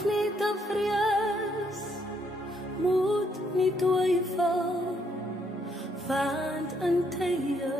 hoef nie te vrees, moet nie twyfel, want in tye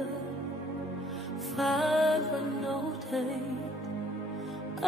van benoudheid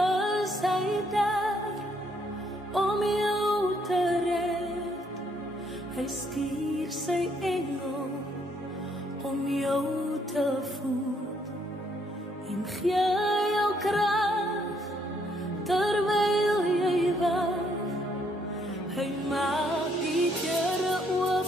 is hy daar om jou te red. Hy stuur sy engel om jou te voed en gee jou krag terwyl. Hy maak die deure oop,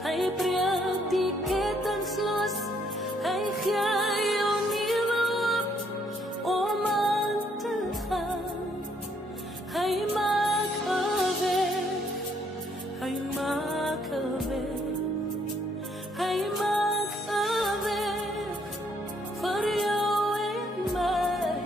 hy breek die kettinge los, hy gee jou nuwe hoop om aan te gaan. Hy maak 'n weg, hy maak 'n weg, hy maak 'n weg vir jou en my.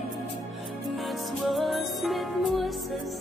Net soos met Moses,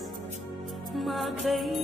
maak hy 'n weg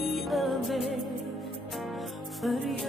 vir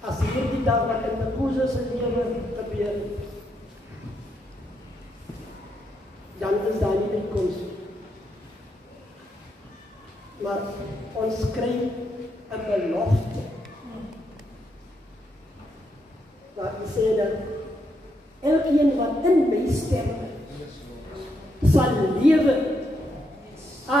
Kom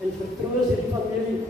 en vertroos hierdie familie.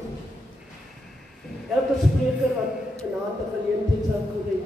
Elke spreker wat geleentheid sal kry.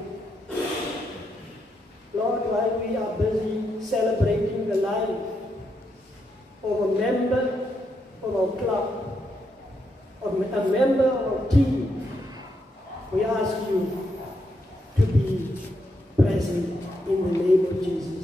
Lord, while we are busy celebrating the life of a member of our club, of a member of our team, we ask you to be present in the name of Jesus.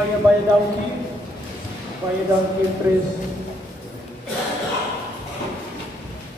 Baie baie dankie. Baie dankie Pres.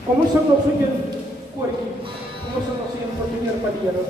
Kom ons sing nog so 'n koortjie. Kom ons sing nog so 'n vir meneer van die Here.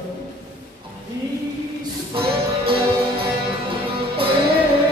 Halleluja.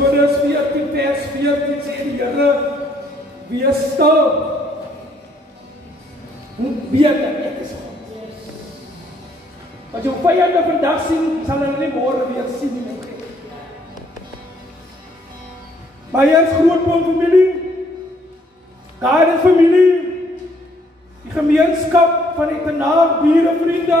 gemeenskap van die penaar bure vriende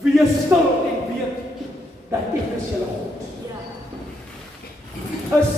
wees stil en weet dat ek is julle God. Ja. Is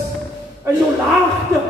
in jou laagte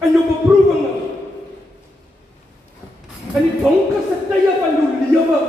in jou beproewinge in die donkerste tye van jou lewe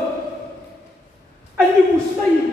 in die woestyn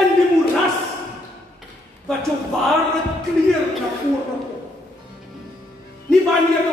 in die moeras wat jou ware kleur na vore kom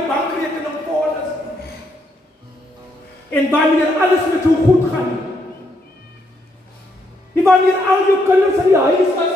bankrekening vol is. En wanneer alles met jou goed gaan. Nie wanneer al jou kinders in die huis is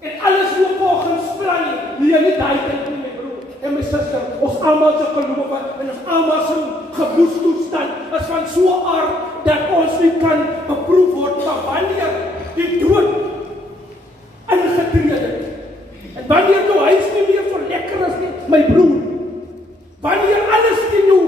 en alles loop volgens plan nie. Nie daai tyd nie, my broer. En my suster, ons almal se geloof en ons almal se gemoedstoestand is van so 'n aard dat ons nie kan beproef word van wanneer die dood ingetree het. En wanneer jou huis nie meer so lekker is nie, my broer. Wanneer alles teen jou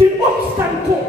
teen opstand kom.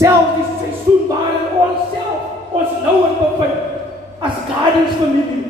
Selfs die seisoen waarin ons self ons nou in bevind as gardens familie.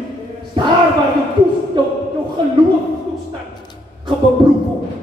Daar waar jou toes, jou, jou geloof toestand gebeproef word.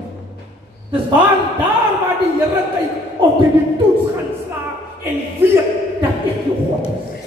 Dis waar daar waar die Here kyk of jy die toets gaan slaag en weet dat ek jou God is.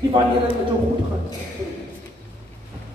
Nie wanneer dit met jou goed gaan.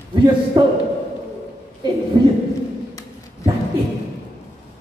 Wees stil en weet dat ek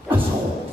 as God.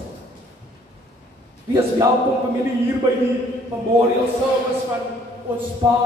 Wees welkom familie hier by die memorial service van ons pa,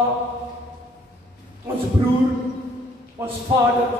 ons broer, ons vader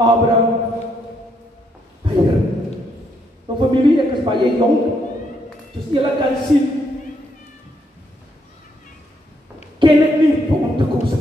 Abraham. Heer. Nou familie, ek is baie jonk. Soos julle kan sien, ken ek nie hoe om te koes.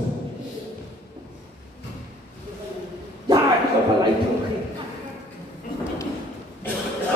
Ja, ek is op 'n lyn gegee.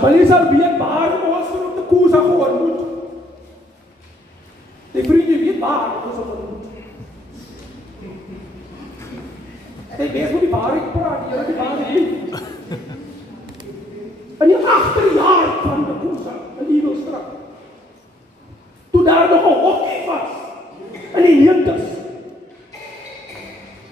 Maar jy sal weet waar ons om te koes gaan ontmoet. Die vriende weet waar ons op ontmoet. Hy weet hoe die waarheid praat, jy weet die waarheid nie. In die agterjaar van die koes in die Edelstraat. Toe daar nog 'n hokkie was in die leenters.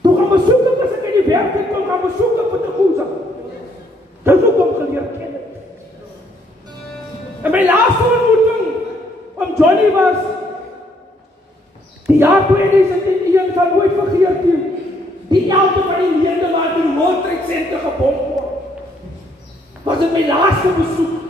Toe gaan besoek ek as ek in die werk het, kom gaan besoek ek met die koes. Dis ook om geleer ken. En my laaste ontmoeting om Johnny was die jaar 2001 sal nooit vergeet nie. Die elke van die leende waar die World Trade Center gebom word. Was dit my laaste besoek.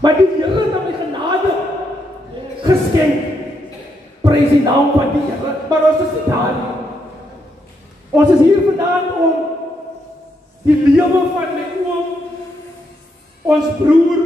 Maar die Here het my genade geskenk. Prys die naam van die Here. Maar ons is nie daar nie. Ons is hier vandaan om die lewe van my oom ons broer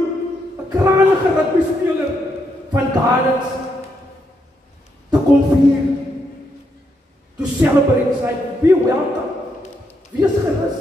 'n krangige rugby speler van Gardens te kom vier to celebrate sy be welcome wees gerus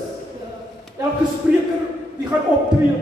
elke spreker wie gaan optree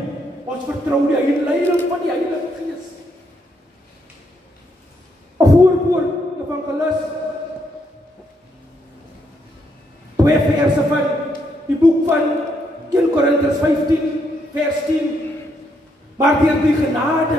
ons vertrou die heilige leiding van die Heilige Gees 'n voorwoord evangelis. Twee verse van die boek van 1 Korintiërs 15 vers 10 maar deur die genade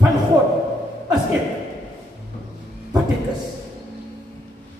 van God is ek wat ek is.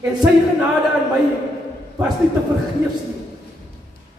En sy genade aan my was nie te vergeefs nie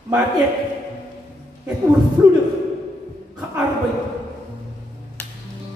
maar ek het oorvloedig gearbeid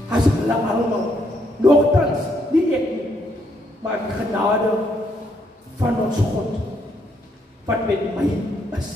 as hulle almal nogtans nie ek nie maar die genade van ons God wat met my is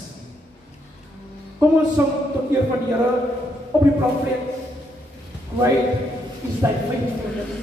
Kom ons sing tot eer van die Here op die pamflet. Great is thy faithfulness.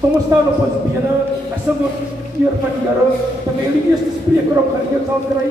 Kom ons staan op ons bene. Ons sing tot eer van die Here. Terwyl die eerste spreker op gereed sal kry.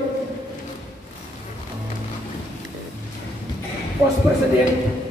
Ons president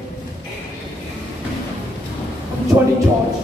Johnny George.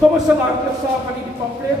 Kom ons sing hartlik saam van die pamflet.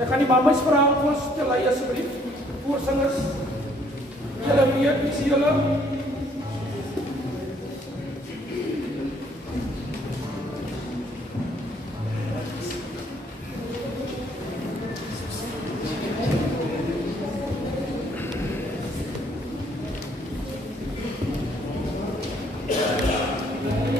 Ek gaan die mammas vra om ons te lei asseblief. Voorsingers Julle weet wie julle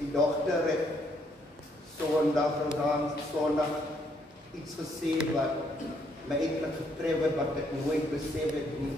Sy dogter het Sondag Rodan Sondag iets gesê wat my eintlik getref het wat ek nooit besef het nie.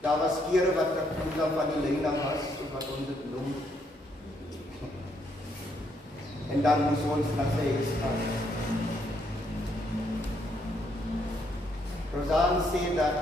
Daar was kere wat ek voel van die lyn af was, so wat ons dit noem. En dan moes ons na sy huis gaan. Rosan sê dat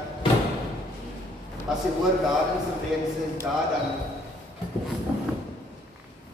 as sy hoor daar is 'n mens daar dan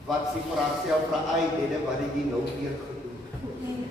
wat sy vir haarself vra ai dit wat het jy nou weer gedoen.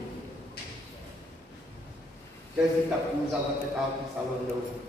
Dis die tapuza wat ek altyd sal onthou.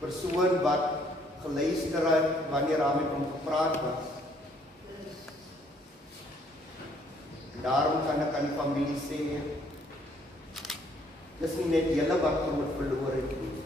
persoon wat geluister het wanneer hy met hom gepraat was. Daarom kan ek aan die familie sê dis nie net julle wat groot verloor het nie.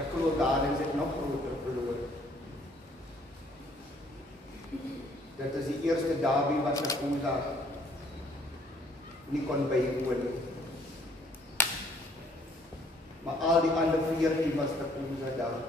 Ek glo daarin is nog groter verloor. Dit is die eerste derby wat ek daar nie kon bywoon nie. Maar al die ander 14 was te Kuza daar.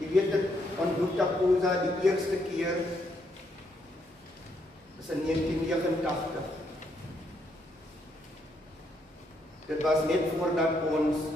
Jy weet dit ontmoet Takuza die eerste keer is in 1989. Dit was net voordat ons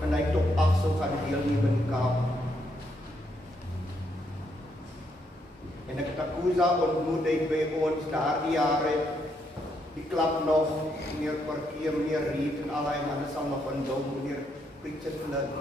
van hy top 8 sou gaan deelneem in die Kaap. En ek Takuza ontmoet hy by ons daardie jare die klap nog meneer Parkeer, meneer Reed en al daai manne sal nog onthou meneer Pieter Flynn.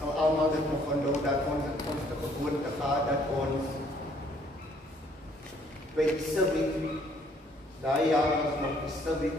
Sal almal dit nog onthou dat ons dit ons te gewoonte gehad dat ons by die civic daai jaar was nog die civic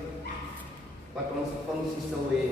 wat ons funksie sou hê.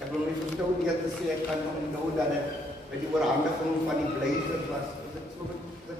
Ek wil net verstou te sê ek kan onthou dat dit by die oorhandiging van die blazers was.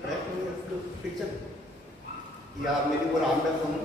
Meneer Pieter Ja, met die oorhandiging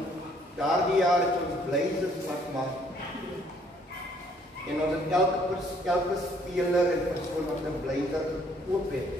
daardie jaar het ons blazers wat maak. En ons het elke elke speler en persoon wat 'n blazer gekoop het,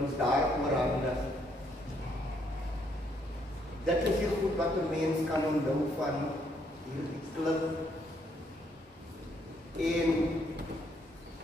ons daar oorhandig. Dit is die goed wat 'n mens kan onthou van hierdie klip. En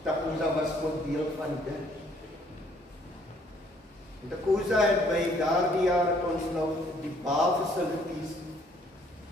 Takuza was ook deel van dit. En Takuza het by daardie jaar het ons nou die bar facilities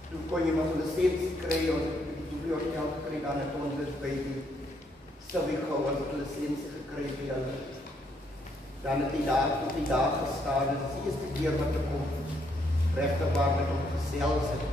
toe kon jy 'n lisensie kry of die biblioteek kry dan het ons dit by die civic hall 'n lisensie gekry by hulle. Dan het hy daar op die dag gestaan en die eerste keer wat ek kom regtig waar met hom gesels het.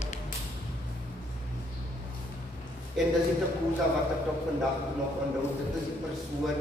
En dis die Takuza wat ek tot vandag nog onthou. Dit is die persoon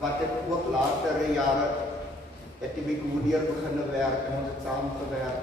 wat ek ook latere jare het ek met Goedier begin werk en ons het saam gewerk.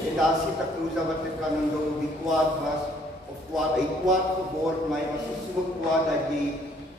En daar sit ek Takuza wat ek kan onthou wie kwaad was of kwaad hy kwaad geword, hy was so kwaad dat jy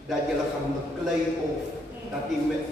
dat jy gaan beklei of dat jy met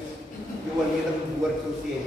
jy nie 'n woord sou sê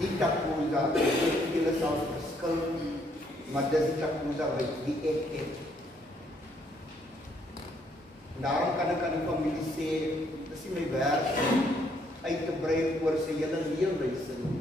die Takuza het julle sal verskil maar dis die Takuza wat wie ek het en daarom kan ek aan die familie sê dis nie my werk uit te brei oor sy hele leefwyse nie.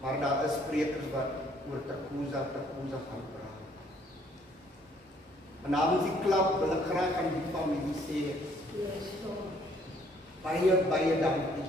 Maar daar is sprekers wat oor Takuza Takuza gaan praat. En namens die klap wil ek graag aan die familie sê baie baie dankie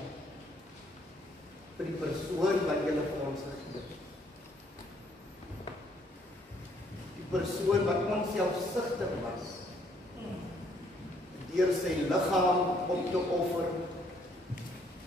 vir die persoon wat julle vir ons gegee het. Die persoon wat onselfsugtig was deur sy liggaam om te offer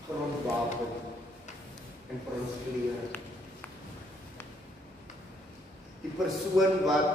vir ons wapen en vir ons klere. Die persoon wat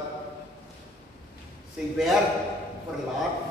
sy werk verlaat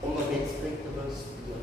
om 'n wedstryd te wil speel.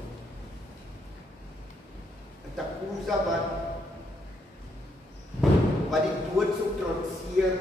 'n takuza wat wat die dood sou trotseer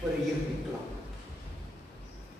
vir hierdie klap.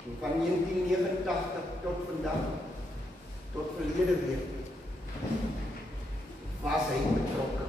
En van 1989 tot vandag tot verlede week was hy betrokke.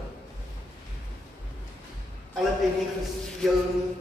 Al het hy nie gespeel nie,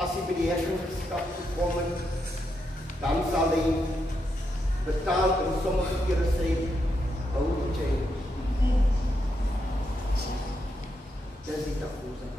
as hy by die hekking gestap gekom het, dan sal hy betaal en sommige kere sê, hou die change. Dis die takoesa.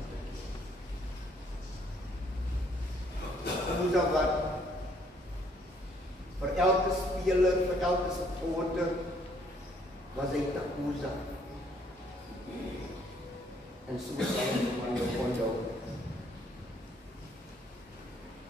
Takoesa wat vir elke speler, vir elke supporter was hy takoesa. En so sal hy van die onthou.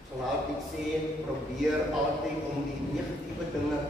So laat ek sê, probeer altyd om die negatiewe dinge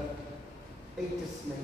uit te sny.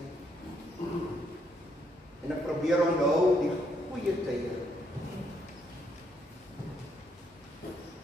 En ek probeer onthou die goeie tye.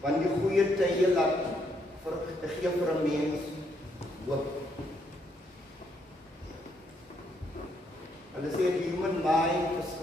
Want die goeie tye laat vir gee vir 'n mens hoop. Hulle sê die human mind is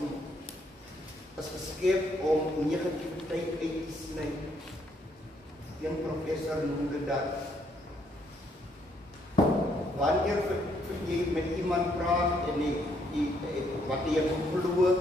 is geskep om negativiteit uit te sny. Een professor noem dit dat wanneer vir, jy met iemand praat en jy, jy, jy wat jy glo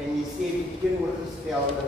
en jy sê die teenoorgestelde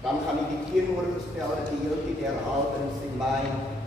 dan gaan jy die teenoorgestelde die hele tyd herhaal in sy mind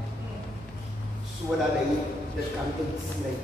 sodat hy dit kan uitsny.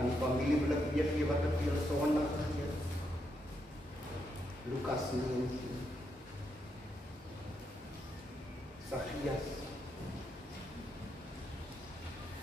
aan die familie wil ek weer gee wat ek vir julle Sondag gegee het. Lukas 19. Sagias.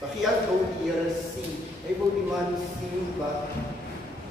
Sagias wou die Here sien. Hy wou die man sien wat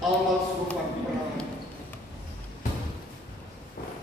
almal so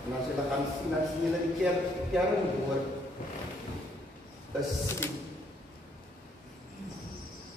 En as jy gaan sien, dan sien jy die kerk, kernwoord is sien.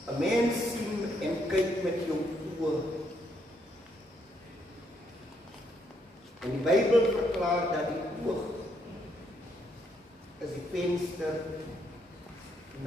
'n Mens sien en kyk met jou oë. En die Bybel verklaar dat die oog is die venster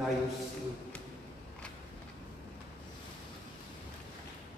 na jou siel.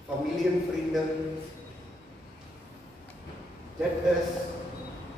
Familie en vriende, dit is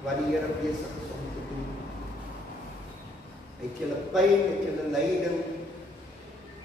wat die Here besig is om te doen. Het julle pyn, het julle lyding,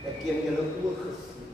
het teen julle oog gesien.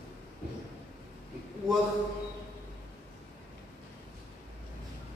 Die oog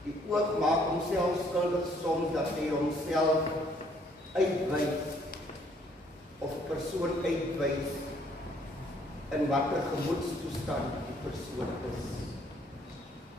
Die oog maak homself skuldig soms dat hy homself uitwys of 'n persoon uitwys in watter gemoedstoestand die persoon is.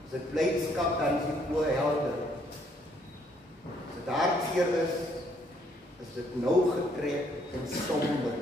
As dit blydskap dan is die oë helder. Dit hartseer is, is dit nou getrek en somber.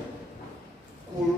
Koel,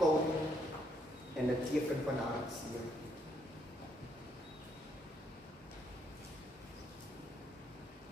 koud en 'n teken van hartseer.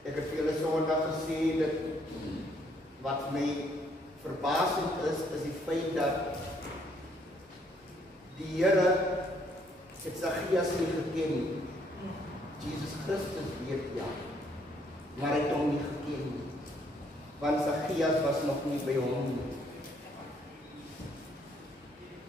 Ek het vir julle Sondag gesê dit wat my verbasend is is die feit dat die Here Saggeus nie geken nie. Jesus Christus weet ja. Maar hy het hom nie geken nie. Want Saggeus was nog nie by hom nie.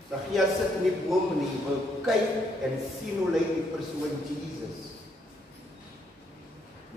Saggeus sit in die boom en hy wil kyk en sien hoe lyk die persoon Jesus.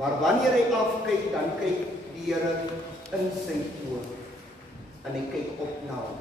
Maar wanneer hy afkyk, dan kyk die Here in sy oë en hy kyk op na hom.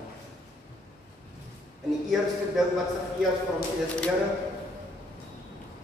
En die eerste ding wat Saggeus vir hom sê is Here,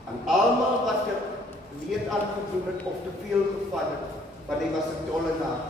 aan almal wat jy leed aangedoen het of te veel gevat het, want hy was 'n tollenaar.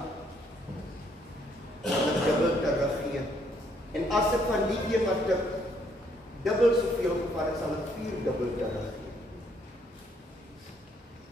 Dit dubbel teruggee. En as ek van die een wat ek dubbel soveel gevat het, sal ek vier dubbel teruggee.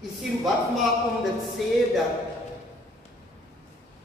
Jy sien wat maak om dit sê dat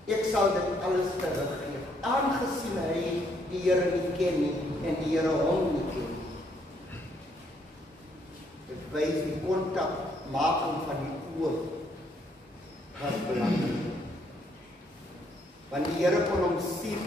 ek sal dit alles teruggee. Aangesien hy die Here nie ken nie en die Here hom nie ken. Dit wys die kontak making van die oog was belangrik. Want die Here kon hom sien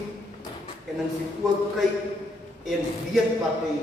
en in sy oë kyk en weet wat hy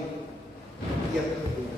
hier gedoen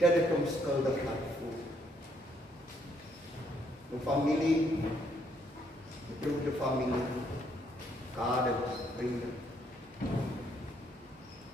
het dit hom skuldig laat voel. My familie, die broede familie. Gades, vriende.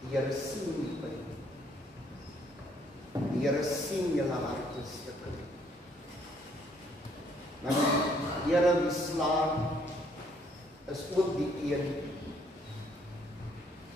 Die Here sien die pyn. Die Here sien julle harte stikkel. Maar die Here wie slaan is ook die een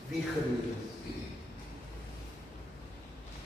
wie genees.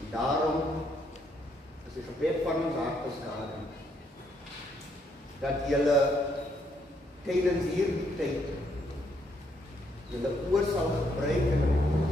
En daarom is die gebed van ons hart is daar dat julle tydens hierdie tyd julle oor sal gebruik en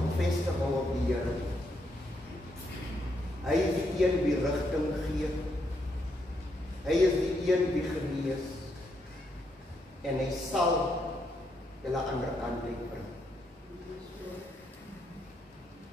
gefestig hou op die Here. Hy is die een wie rigting gee. Hy is die een wie genees. En hy sal julle ander kant bring.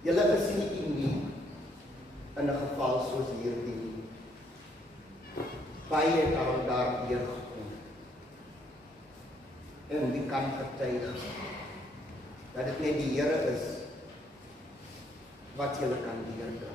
Julle is nie uniek in 'n geval soos hierdie. Baie het al daar weer gekom. En wie kan getuig dat dit net die Here is wat julle kan leerdra.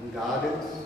En gardens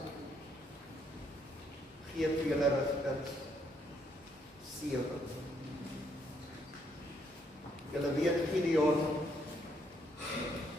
gee vir julle rigtings sewe. Julle weet Gideon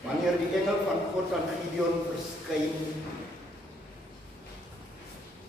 wanneer die engel van God aan Gideon verskyn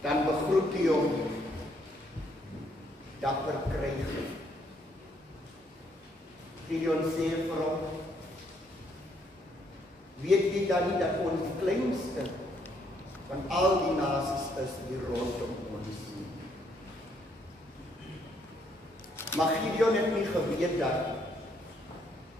dan begroet hy hom dapper kryger. Gideon sê vir hom weet jy dan nie dat ons kleinste van al die nasies is hier rondom ons. Maar Gideon het nie geweet dat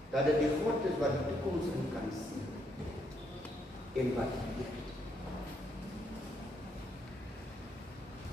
dat dit die God is wat die toekoms in kan sien. En wat weet.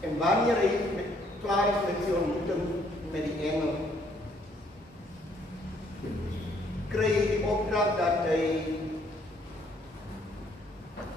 En wanneer hy met klaar is met sy ontmoeting met die engel, kry hy die opdrag dat hy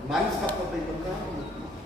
manskappe bymekaar moet maak.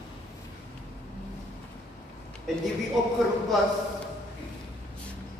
Wie opgeroep was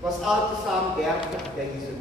was altesaam 30000.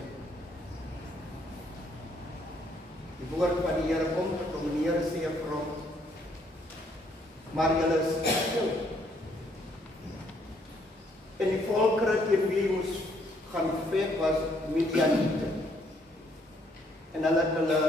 Die woord van die Here kom tot hom neer sê vir hom: Maar julle is stil. En die volkere teen wie moes gaan veg was Midianiete. En hulle het hulle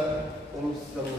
omsing.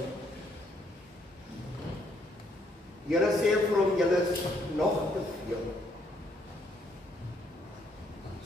Here sê vir hom: Julle is nog te veel.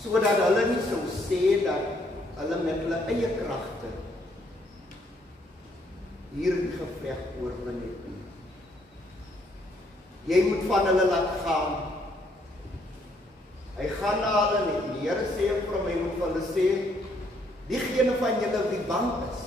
Sodat hulle nie sou sê dat hulle met hulle eie kragte hierdie geveg oorwin het nie. Jy moet van hulle laat gaan. Hy gaan na hulle en die Here sê vir hom hy moet vir hulle sê diegene van julle wie bang is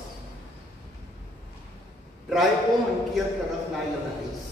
draai om en keer terug na julle huise.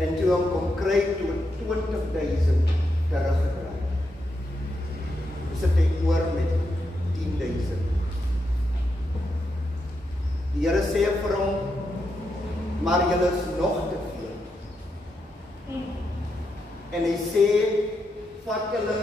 En toe hom kom kry toe 20000 teruggedraai. Dis dit hy oor met 10000. Die Here sê vir hom maar julle is nog te veel. En hy sê vat hulle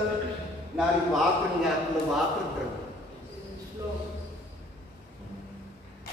na die water en laat hulle water drink.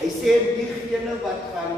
Hy sê diegene wat gaan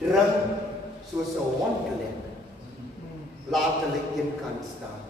drink soos 'n hond lek, laat hulle een kant staan.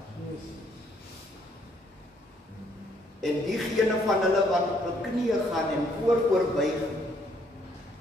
En diegene van hulle wat op hul knieë gaan en vooroor buig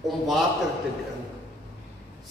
om water te drink,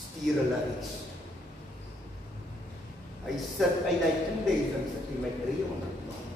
stuur hulle uit. Hy sit uit hy 10000 sit hy met 300 man.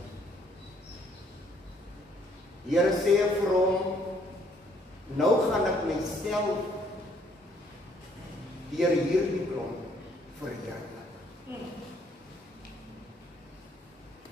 Here sê vir hom nou gaan ek myself deur hierdie klomp verheerlik.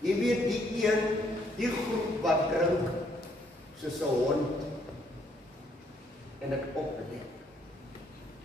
Jy weet die een, die groep wat drink soos 'n hond en ek opdek.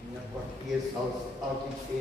En ek word hier sal altyd sê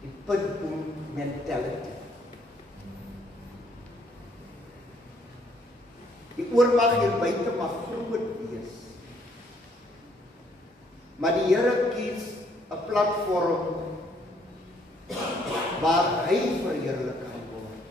die pitbull mentality. Die oormag hier buite mag groot wees. Maar die Here kies 'n platform waar hy verheerlik kan word.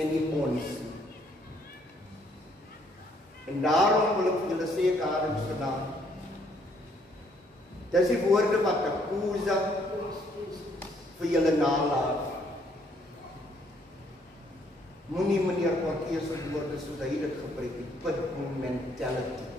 En nie ons nie. En daarom wil ek julle sê Karens vanaand. Dis die woorde wat Akusa vir julle nalaat. Moenie meneer Kortee se woorde soos hy dit gebruik het, pitbull mentality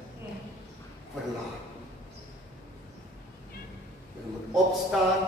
verlaat. Julle moet opstaan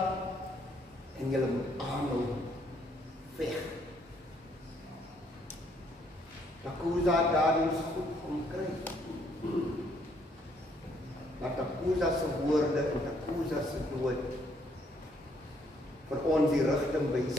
en julle moet aanhou veg. Takuza daarin goed om kry. Dat Takuza se woorde en Takuza se dood vir ons die rigting wys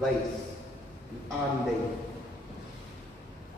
wys en aandui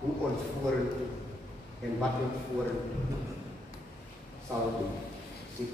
hoe ons vorentoe en wat ons vorentoe sal doen. Sê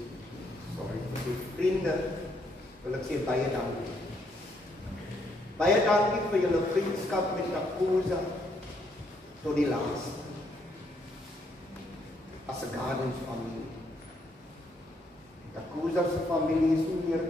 sorry, sê vriende, wil ek sê baie dankie. Baie dankie vir julle vriendskap met Takuza tot die laaste. As 'n gardens familie. Takuza se familie is nie meer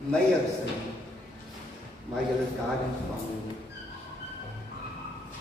Meyers nie. Maar julle is gardens familie.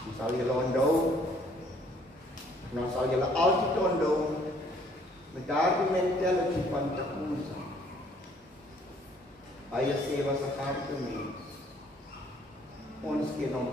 Ons sal julle onthou. Ons sal julle altyd onthou met daardie mentality van Takuza. Baie sê was 'n harte mens. Ons ken hom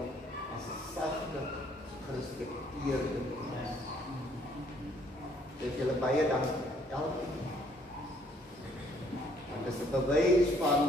as 'n sagte, gerespekteerde mens. Dit julle baie dankie. Elke want dit is 'n bewys van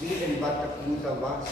wie en wat Takuza was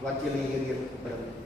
wat julle hier gebring het.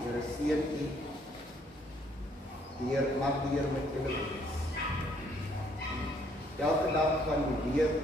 Here seën u. Heer mag die Heer met julle wees. Elke dag van die lewe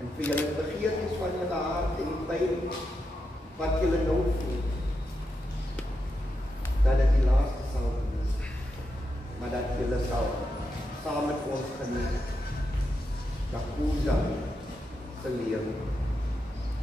en vir julle begeertes van julle hart en die pyn wat julle nou voel. Dat dit die laaste sal wees. Maar dat julle sal saam met ons geniet. Dat Kuza se lewe.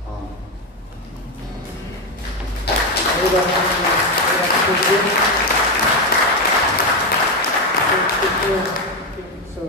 Amen. Baie dankie. So,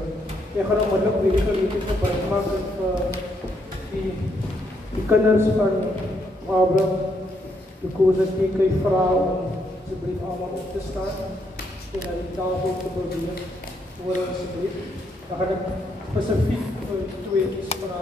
ek gaan hom onmiddellik weer geleer vir Britmaak en vir die die kinders van Abraham. Die koers is nie kry vra om asseblief almal op te staan en dan die tafel te probeer. Voor asseblief. Dan gaan ek spesifiek vir twee kies vra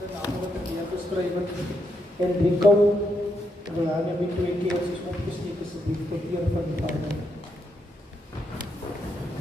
die name wat ek hier beskryf het en die kom Ja, net met twee keer is opgesteek asseblief tot eer van die Vader.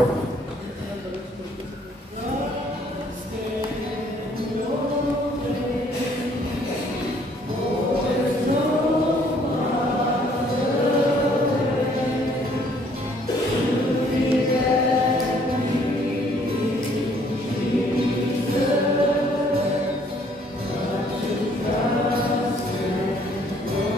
May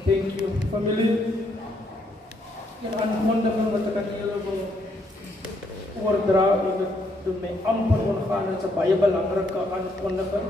Thank you, family. Yang aankondiging wat ek aan julle wil oordra, en dit my amper ongaan, dit is 'n baie belangrike aankondiging.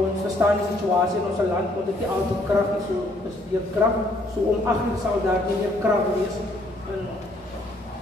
Ons verstaan die situasie in ons land, want dit is nie altyd krag so is deur krag. So om 8 uur sal daar nie meer krag wees in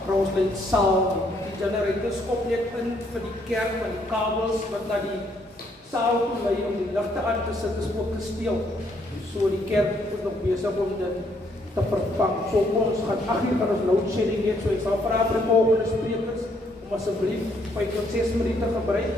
Roosland saal. Die generators skop net in vir die kerk van die kabels wat na die saal toe lei om die ligte aan te sit is ook gesteel. So die kerk is nog besig om dit te vervang. So ons gaan 8 uur kan ons load shedding hê. So ek sal vra vir die volgende sprekers om asseblief 5 tot 6 minute gebruik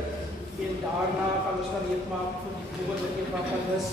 en daarna gaan ons gaan eet maak vir die en wat van is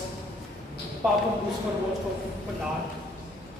papa moes vir ons van vandaan.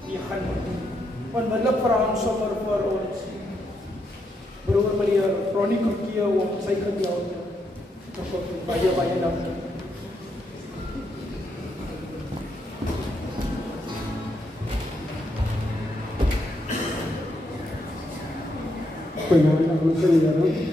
Die gaan onmiddellik vra ons sommer vir ons broer meneer Ronnie Krokie op sy gedeelte. Ons het baie baie dankie. Goeiemôre dames en here.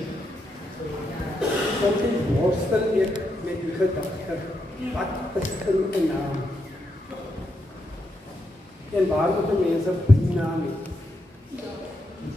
Soms worstel ek met die gedagte wat is in 'n naam? En waar moet die mense bynaam hê?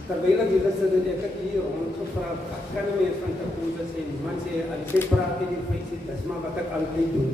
Terwyl ek hier gesit het, ek het hier rondgevra, wat kan 'n mens van Takuza sê? Niemand sê, al sê praat die feite, dis maar wat ek altyd doen.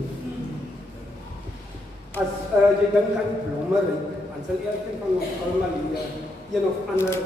As uh, jy dink aan blommery, dan sal elkeen van ons almal hier een of ander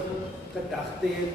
gedagte hê.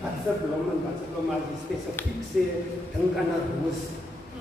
Wat se blomme, wat se blomme as jy spesifiek sê, dink aan 'n roos.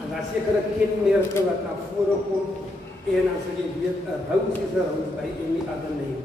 En daar sekere kenmerke wat na vore kom en as jy weet 'n roos is 'n roos by any other name.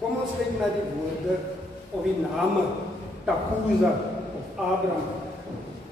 Kom ons kyk na die woorde of die name Takuza of Abraham.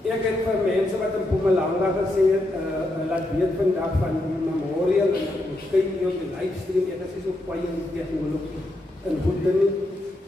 Ek het vir mense wat in Mpumalanga gesê het, uh, laat weet vandag van die memorial en ons kyk hier op die livestream. Ek is nie so kwaai in die tegnologie in goede nie.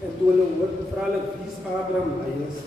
En toe hulle hoor, vra hulle wie is Abraham Myers?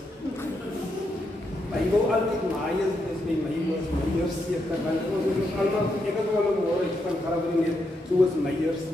Jy wou altyd Myers, dis my Myers, Myers seker, want ons is allemaal, ek het wel hoor, ek van Carabin net, toe is Myers.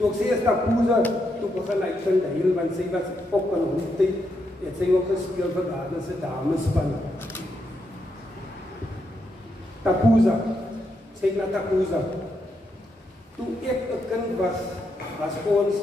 Toe ek sê is Takuza, toe begin ek vind heel, want sy was ook in hoofdtijd, het sy ook gespeel vir Gardnerse damespan. Takuza, sê na Takuza. Toe ek 'n kind was, was ons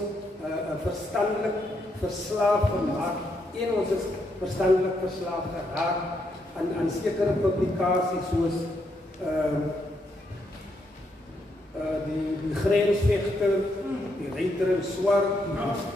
uh, uh, verstandelik verslaaf gemaak. En ons is verstandelik verslaaf geraak aan aan sekere publikasies soos ehm uh, uh, die die grensvegter, die ryter in swart,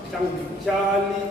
Changi Charlie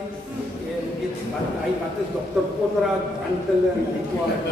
en dit wat hy wat is Dr. Konrad Brandele en die kwart.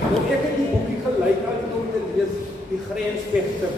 Nou ek het die boekie gelyk aan om te lees die grensvegter.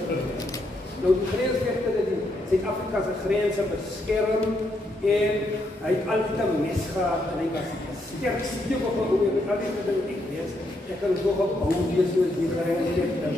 Nou die grensvegter het die Suid-Afrika se grense beskerm en hy het altyd 'n mes gehad en hy was sterk stewig op hoe hy al die dinge ek weet. Ek kan so gebou wees soos die grensvegter.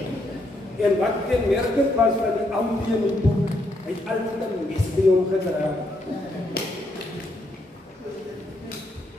En wat kenmerkend was van die ambie die boek, hy het altyd 'n mes by hom gedra.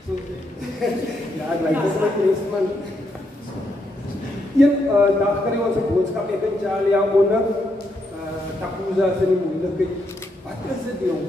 So, ja, ek lyk as 'n mesman. Een uh, dag kry ons 'n boodskap ek en Charlie aan onder uh, Takuza se nie moeilikheid. Wat is dit jong?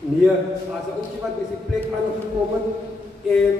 Nee, as 'n ouetjie wat by sy plek aangekom het en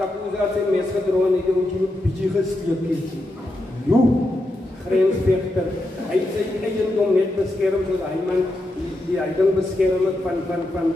Takuza se mes gedra en die ouetjie het bietjie gesteek het. Jo, grensvegter. Hy het sy eiendom net beskerm sodat hy man die, die eiendom beskerm het van van van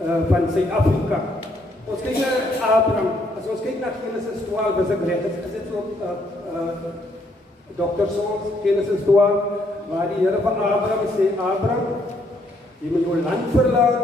uh, van Suid-Afrika. Ons kyk na Abraham. As ons kyk na Genesis 12, is ek reg. Is dit so uh uh Dr. Saul Genesis 12 waar die Here van Abraham sê Abraham, jy moet jou land verlaat.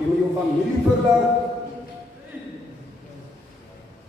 Jy moet jou familie verlaat.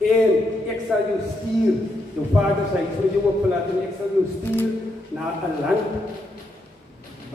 En ek sal jou stuur. Jou vader sê ek sal jou ook verlaat en ek sal jou stuur na 'n land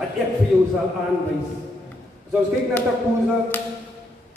wat ek vir jou sal aanwys. So ons kyk na Takuza.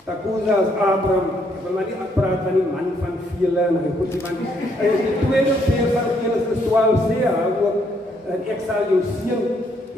Takuza is Abraham. Ek wil maar nie praat van die man van vele en hy goed iemand. Hy is die tweede vers van Genesis 12 sê hy ook en ek sal jou seën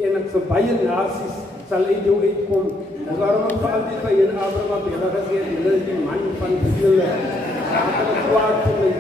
en ek sal baie nasies sal uit jou uitkom. En daarom het al die by in Abraham op hulle gesê hulle is die man van vele. Raak hulle kwaad vir my.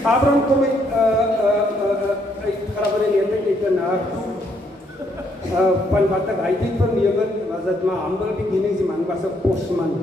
Abraham kom uit uh uh uh uit Gravenete uit na toe. Van wat ek hy het verneem het, was dit maar humble beginnings, die man was 'n posman.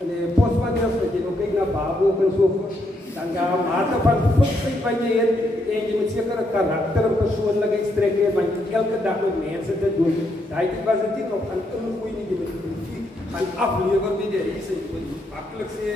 En die posman het gesê moet kyk na Babu en so voort. Dan gaan mate van fiksheid wat jy het en jy moet sekere karakter en persoonlikheidstrekke hê want elke dag met mense te doen. Daai tyd was dit nog aan ingooi nie, jy moet aan aflewer met die reis en jy moet maklik sê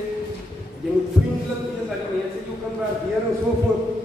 jy moet vriendelik wees aan die mense jy kan waardeer en so voort.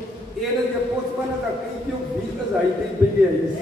En as jy posman het, dan kyk jy op wie is hy dit by die huis.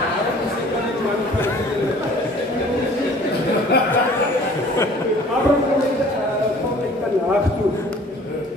Daarom is ek aan die man van Abraham kom uit van Haag toe.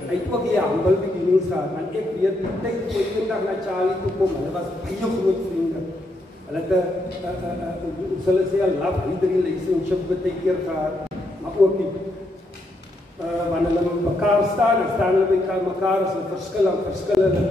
Hy het ook die humble bedienings gehad, want ek weet die tyd toe ek eendag na Charlie toe kom, hulle was baie groot vriende. Hulle het 'n hulle sê 'n love hydrie relationship baie keer gehad, maar ook nie uh, wanneer hulle met mekaar staan, dan staan hulle by mekaar as hulle verskil en verskil hulle.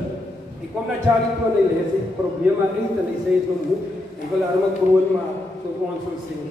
Ek kom na Charlie toe en hy sy probleme uit en hy sê hy nou moeg. Hy wil arme kroon maak so ons wil sien.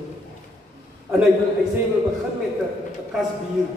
En hy wil hy sê hy wil begin met 'n 'n kas bier.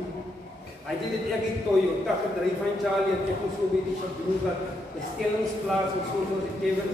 Hy het dit ek het Toyota gedryf van Charlie en ek moes so 'n bietjie gedoen wat die stellingsplaas en so so die Kevin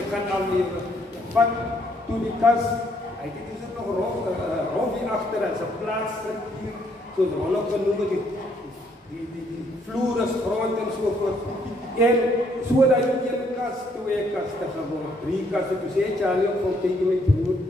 ek kan al lewe. Wat toe die kas hy het dit is nog rof rof hier agter as 'n plaasstruktuur so Ronald genoem het die die die, die vloer is grond en so voort. En so dat jy een kas, twee kaste geword, drie kaste, toe sê Charlie op van kyk my broer,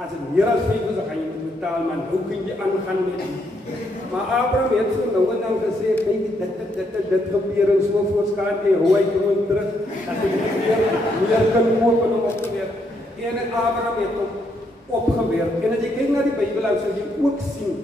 as dit meer as 5 is, dan gaan jy moet betaal, man, hoe kun jy aangaan met die? Maar Abraham het so nou en dan gesê, kyk dit dit dit dit, dit gebeur en so voorskaat jy hoe hy gewoon terug, dat hy weer meer kan koop en om op te weer. En Abraham het hom opgewerk. En as jy kyk na die Bybel, dan sal jy ook sien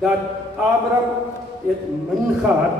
dat Abraham het min gehad,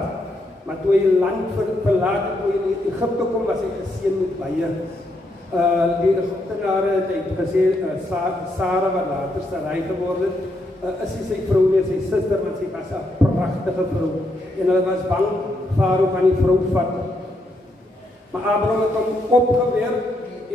maar toe hy land ver, verlaat het, toe hy in Egypte kom, was hy geseën met baie. Uh die Egiptenare het hy gesê uh, Sa Sara wat later Sarai geword het, uh, is sy vrou nie, sy suster, want sy was 'n pragtige vrou. En hulle was bang Farao van die vrou vat. Maar Abraham het hom opgewerk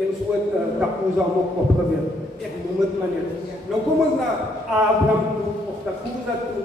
en so het uh, Takuza hom ook opgewerk. Ek noem dit maar net. Nou kom ons na Abraham toe, Takuza toe,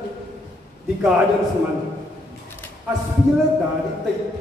die gardens man. As speler daardie tyd,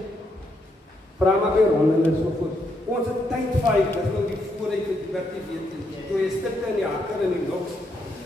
vra maar by Ron en so voort. Ons het tyd vir hy, dis nou die vooruit vir wat jy weet. Toe jy stitte in die hakker en die loks,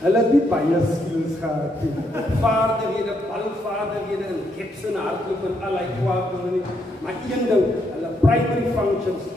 hulle het nie baie skills gehad nie. Vaardighede, balvaardighede en kips en hardloop en al die kwaad doen nie. Maar een ding, hulle primary functions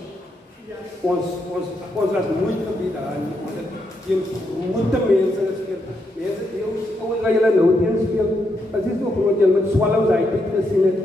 ons ons ons het nooit gebied daar nie. Ons het teen moet mense gespeel. Mense die ouens ouens wat julle nou teen speel, as jy so groot jy met swallows uit het gesien het.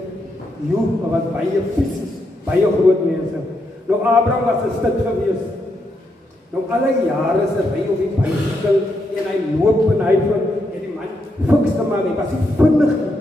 Jo, maar wat baie fisies, baie groot mense. Nou Abraham was 'n stit gewees. Nou alle jare se ry op die bicykel en hy loop en hy van en die man fiks gemaak. Hy was nie vinnig nie,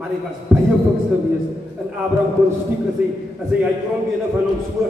maar hy was baie fiks gewees. En Abraham kon stiek as hy as hy hy krombene van hom so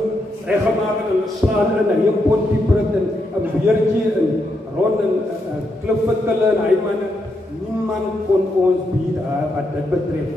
reggemaak en slaan in 'n heel pot die brug en 'n beertjie en rond en 'n klipverkille en hy manne niemand kon ons bied wat dit betref.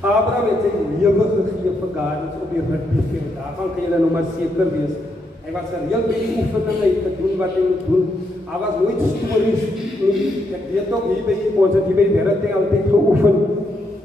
Abraham het sy lewe gegee vir gardens op die rugbyveld. Daarvan kan julle nou maar seker wees. Hy was gereeld by die oefeninge om te doen wat hy moet doen. Hy was nooit stories nie. Ek weet ook hier by ons het hier by Werete altyd geoefen.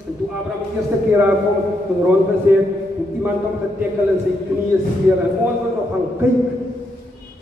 En toe Abraham die eerste keer aankom, toe rond gesê, toe iemand hom getekkel in sy knieë seer en ons wil nog gaan kyk.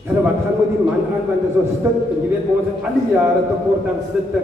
Here, wat gaan met die man aan want dit is so en jy weet ons het al die jare tekort aan stitte.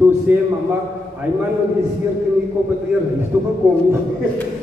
Toe sê mamma, hy man met die seer knie kop het weer huis toe gekom.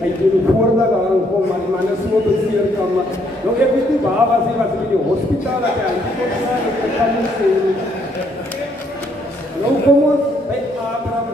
hy het die voordag aankom, maar die man is so beseer kom. Nou ek weet nie waar was hy was in die hospitaal dat hy kon sê ek kan nie sê nie. Nou kom ons by Abraham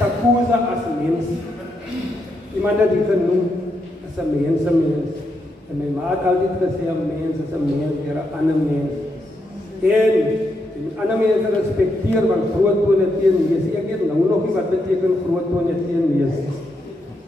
Takuza as mens. Iemand het dit genoem as 'n mens, 'n mens. En my ma het altyd gesê 'n mens is 'n mens, 'n ander mens. En die ander mense respekteer want groot tone teen lees. Ek weet nou nog nie wat beteken groot tone teen lees.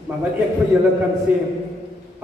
Maar wat ek vir julle kan sê,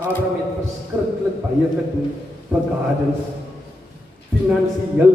Abraham het verskriklik baie gedoen vir gardens. Finansiëel.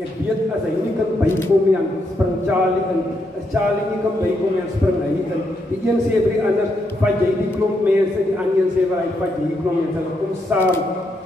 Ek weet as hy nie kan bykom nie, dan spring Charlie in. As Charlie nie kan bykom nie, dan spring hy in. Die een sê vir die ander, "Vat jy die klomp mense?" Die ander sê vir hy, "Vat jy die klomp mense?" Hulle kom saam.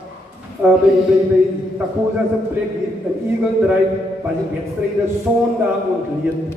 Uh, by by by Takuza se plek hier in Eagle Drive was die wedstryde Sondag ontleed.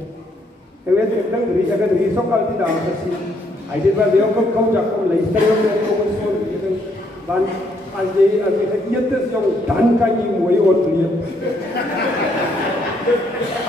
Ek weet ek dink ek het Ries ook altyd daar gesien. Hy het wel weer op kom ja kom luister om net kom ons voor weet want as jy as jy geëet is jong dan kan jy mooi ontleed.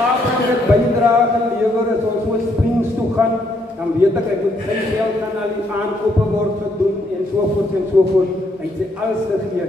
Abraham het bydra gelewer as ons so springs toe gaan, dan weet ek ek moet sy geld aan al die aankope word gedoen en so voort en so voort. Hy het alles gegee,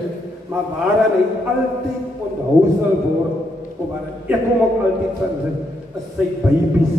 maar waaraan hy altyd onthou sal word, of waar ek hom ook altyd sal sê, is sy babies.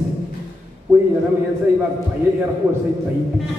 O, Here mense, hy was baie erg oor sy babies.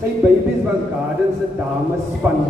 Sy babies was Garden se dames span.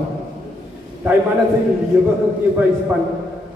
Daai man het sy lewe gegee vir span.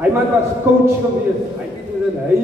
Hy man was coach gewees. Hy het dit hy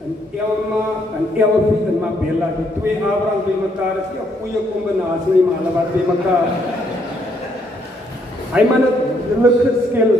en Elma en Elfie en Mabella, die twee Abrahams by mekaar is 'n goeie kombinasie nie, maar hulle was by mekaar. Hy man het hulle geskil.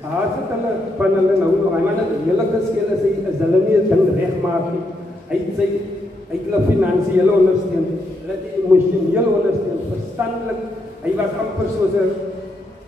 Haar het hulle van hulle nou nog, hy man het geskil as hy is hulle nie 'n ding regmaak nie. Hy het sy hy het hulle finansiële ondersteun, hulle het emosioneel ondersteun, verstandelik Hy was amper soos 'n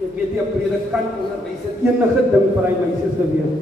ek weet nie 'n predikant onderwys het enige ding vir hy meisies gewees.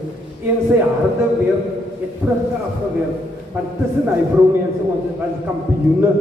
En sy harde werk het vrugte afgewerk. Want tussen hy vroumense ons was kampioene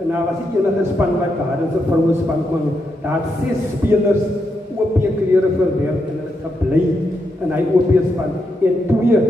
en daar was nie enige span wat daar is 'n vroue span kon. Daar het ses spelers OP klere verwerk en hulle gebly in hy OP span en twee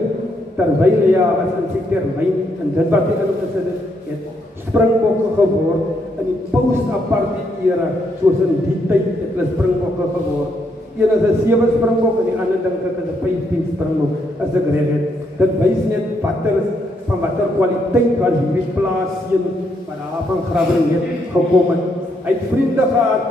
terwyl hy was in sy termyn en dit wat hy ingesit het, het springbokke geword in die post-apartheid era soos in die tyd het hulle springbokke geword. Een is 'n sewe springbok en die ander dink ek is 'n 15 springbok as ek reg het. Dit wys net watter van watter kwaliteit was hierdie plaas seun wat daar van Grabreen gekom het. Hy het vriende gehad,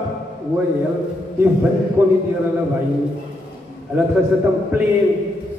jy, die wind kon nie deur hulle wy nie. Hulle het gesit en plan.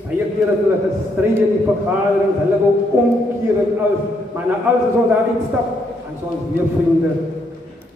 Baie kere het hulle gestry in die vergaderings. Hulle wou omkeer en alles, maar na alles is ons daar uitstap en so ons weer vriende.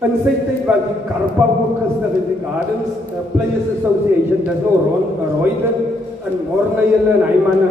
In sy tyd was die Karpa ook gestig in die Gardens uh, Players Association. Dis nou Ron Royden en Morley en hy manne.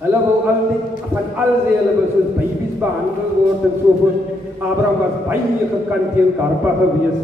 Hulle wou altyd van alles hê hulle wou soos babies behandel word en so voort. Abraham was baie gekant teen Karpa gewees.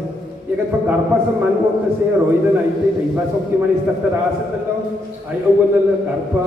Ek het vir Karpa se man ook gesê Royden hy sê hy was ook iemand die stigter daar sit en nou. Hy ou en hulle Karpa.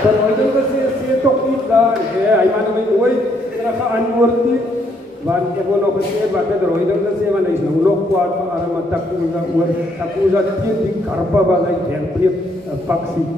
Maar Royden gesê sê tog nie daar. Ja, hy man het nooit terug geantwoord nie. Want ek wil nog gesê wat het Royden gesê want hy is nou nog kwaad vir arme Takuza oor Takuza teen die Karpa wat hy werklik 'n faksie.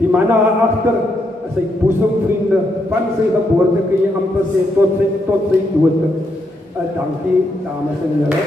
Die manne agter as sy boesemvriende van sy geboorte kan jy amper sê tot sy tot sy dood. Uh, dankie dames en here.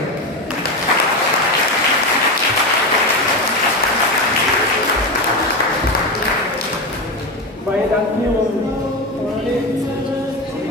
Baie dankie om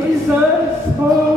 Jesus, oh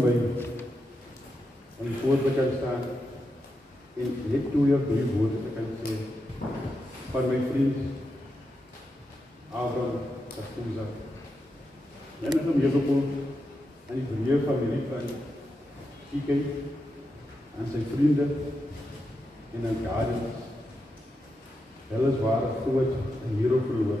Waar groot en hierop verloor.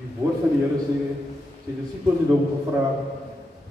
Die woord van die Here sê, sy disippels het hom gevra,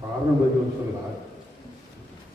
waarom wil jy ons verlaat?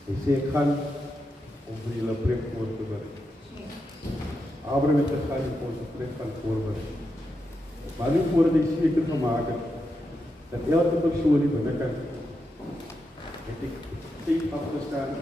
Hy sê, ek gaan om vir julle plek voor te bereid. Abraham het gegaan om ons 'n plek van voorbereid. Maar nie voordat hy seker gemaak het dat elke persoon die binnekant het ek tyd afgestaan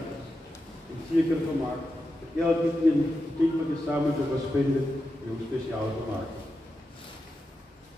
en seker gemaak dat elke een tyd wat jy saam met hom gespendeer het, jou spesiaal gemaak het.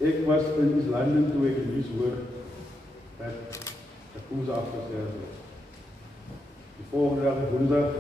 Ek was in Islanden toe ek die nuus hoor dat die koers afgesterf het. Die volgende dag, woensdag,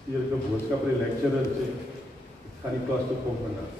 stuur ek 'n boodskap by die lecturer en sê ek gaan nie klas toe kom vandag.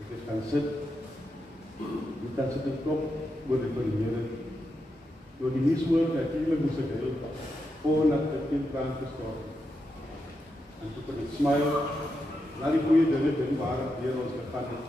Ek het gaan sit. Ek kan sit en klop oor die verlede. Toe die nuus hoor, natuurlik moes ek heel volgende dag het kind brand gestort. En toe kon ek smile, na die goeie dinge ding waar deur ons gegaan het.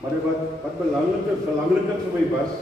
Maar wat wat belangriker belangriker vir my was,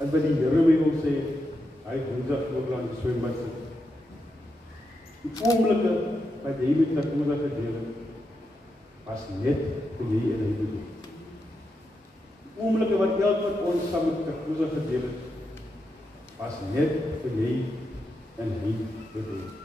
is wat die Here my wil sê, hy woensdag ook langs die swembad. Die oomblikke wat jy met Takuza gedeel het, was net vir jy en hy bedoel. Die oomblikke wat elkeen ons saam met Takuza gedeel het, was net vir jy en hy bedoel.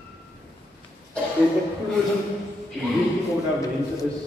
En ek glo dat hierdie ou daar mense is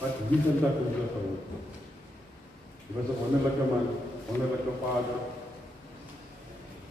wat lief en Takuza gehou het. Hy was 'n wonderlike man, wonderlike vader.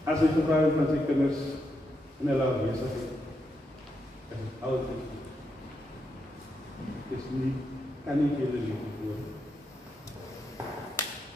As hy gevra het van sy kinders en hulle afwesigheid, is dit altyd dis nie kan nie julle lief voor.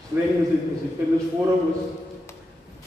Streng is dit as die kinders voor hom is,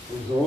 en so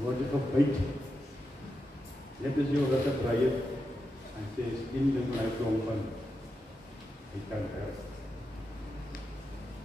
word dit gebyt. Net as jy wat gebreie het, en sê is in die my klomp van hy kan help.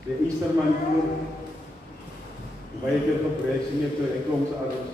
Die Easterman voor baie keer gepreek sien ek ek kom se ouers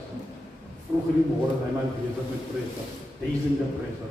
vroeg in die môre hy man besig met presse, duisende presse.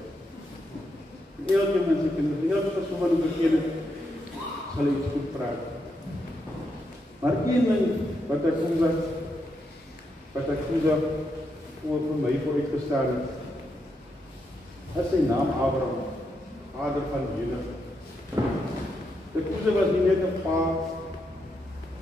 Elke mens se kinders, elke persoon wat oor een sal iets goed praat. Maar een ding wat ek kom dat wat ek dat voor vir my voor uitgestel het. As sy naam Abraham, vader van Juda. Dit was nie net 'n pa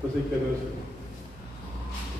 vir sy kinders nie.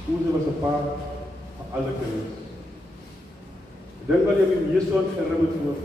Moses was 'n pa vir alle kinders. Dink wat jy met Jesus ontferm het voor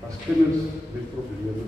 was kinders met probleme.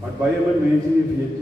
Wat baie min mense nie weet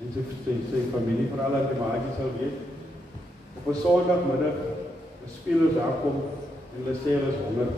en sy sy, sy familie veral as die maatjie sal weet. Op 'n Sondagmiddag, 'n spelers daar kom en hulle sê hulle is honger.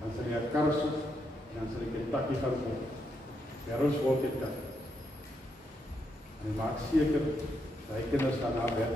Dan sê hulle kar soek en dan sê hulle Kentucky gaan koop. Ja, ons wil dit kan. En maak seker Sy kinders gaan na bed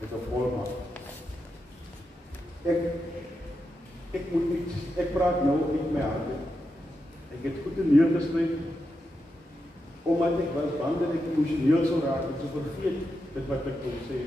met 'n volmaak. Ek ek moet iets ek praat nou uit my hart. Ek het goed neergeskryf omdat ek was bang dat ek emosioneel sou raak en sou vergeet dit wat ek kon sê.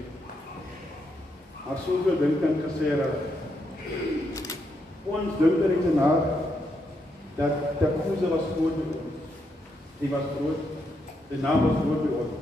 Maar soveel dink kan gesê raak. Ons dink dat dit na dat dat Moses was groot. Hy was groot. Die naam was groot by ons.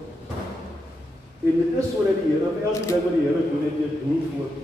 En dit is sodat die Here vir elke ding wat die Here doen het, jy doen voor.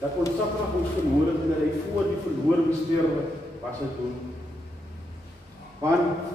Dat ons sappig ons verhoor het dat hy voor die verloor besteer was het doen. Want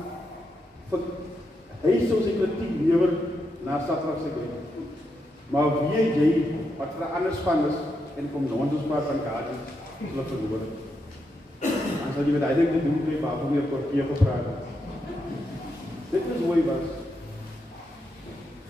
vir hy sou sy kritiek lewer na sappig se grond. Maar wie jy wat vir anders van is en kom nou ons maar van God is hulle verloor. Dan sal jy met eintlik die doen kry waarvoor jy kwartier gevra het. Dit is hoe hy was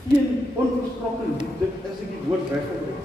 geen onverskrokke liefde is ek die woord weggebring.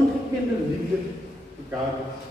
Ongekende liefde vir God.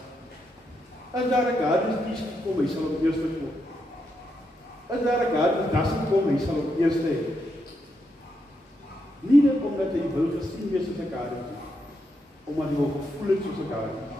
As daar 'n is, kies kom, hy sal op eerste kom. As daar 'n is, das kom, hy sal op eerste hê. Nie net omdat hy wil gesien wees as 'n God is, omdat hy wil gevoel het soos 'n God is.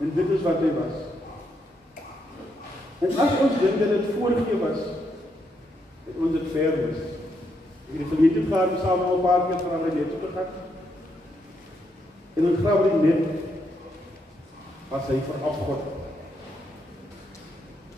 En dit is wat hy was. En as ons dink dat dit voorgee was, het ons dit ver mis. Ek het verlede jaar saam met 'n paar keer van hulle net toe gegaan. En ons grawe die net was hy vir afgod.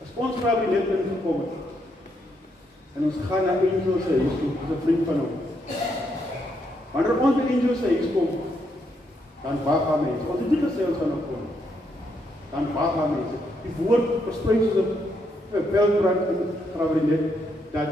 As ons grawe die net ingekom het. En ons gaan na Angel se huis toe, 'n vriend van hom. Wanneer ons by Angel se huis kom, dan wag daar mense. Ons het nie gesê ons gaan opkom. Dan wag daar mense. Die woord versprei soos 'n veldbrand in grawe die net dat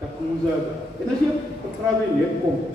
Takuza. En as jy op leer kom,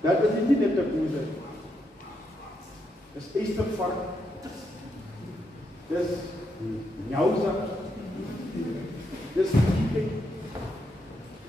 dat is nie net Takuza. Dis Esther vark. Dis Nyauza. Dis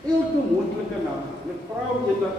elke moontlike naam. Ek vra dat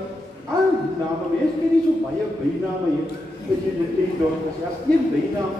al die name, mens ken nie so baie byname hier. As jy dit in dorp is, as een bynaam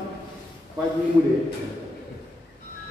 wat jy moet hê.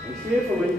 En sê vir my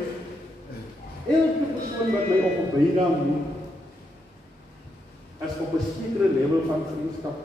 Elke persoon wat my op 'n bynaam noem, is op 'n sekere level van vriendskap.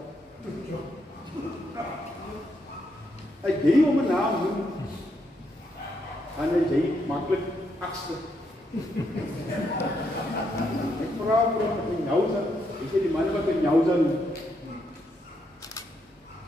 Ek gee hom 'n naam noem. En hy sê maklik akse. Ek vra vir hom nou sê, ek sê die manne wat in jou dan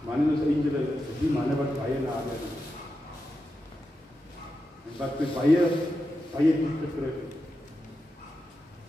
manne is angele, die manne wat baie nader is. En wat baie baie diep gedruk.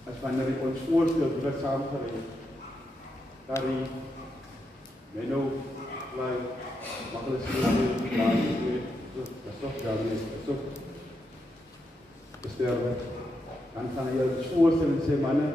As wanneer ek ons voorstel wat saam gery het. Daar die Menno bly mag hulle sê ja, weet, so dis toch daar nie, dis ook gesterwe. Dan gaan hy jou voorstel en sê manne,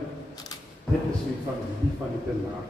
dit is nie van die van die te laag.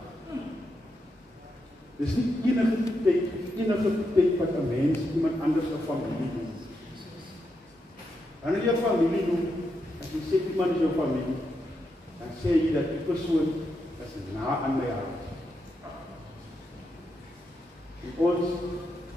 Dis nie enige tyd, enige tyd wat 'n mens iemand anders se familie doen. Wanneer jy familie doen, as jy sê iemand is jou familie, dan sê jy dat die persoon is na aan my hart. Die ons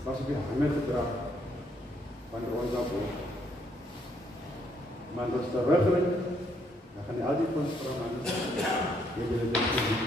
was op die hande gedra van Rosa Bos. Maar as terugry, dan gaan die al die van vra man. Jy wil dit doen.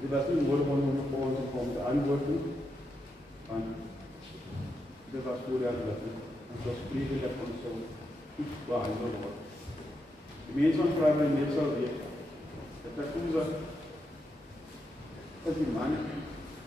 Dit was nie moeilik om op ons te kom te antwoord nie. Want dit was voor jaar dat ons was privé dat ons so goed behandel word. Die mense van vrouwen en mense sal weet, dat ek ons is die man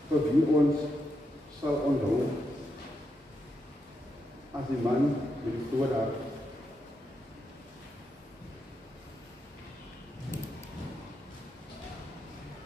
vir wie ons sal onthou as die man met die dood hart.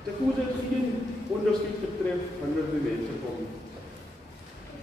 Dit moet het geen onderskeid getref wanneer die mense kom.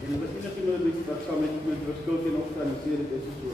En dit is enige iemand wat sal met met verskil teen organiseer dit is so.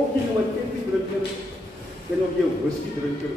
Of jy nou 'n koffie drinker en of jy 'n whisky drinker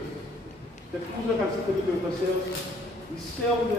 moet dan gaan sit met jou myself dieselfde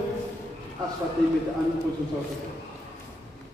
as wat hy met 'n ander persoon sou sê.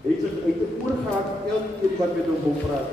Hy het hy het oorgaat elke keer wat met hom wil praat.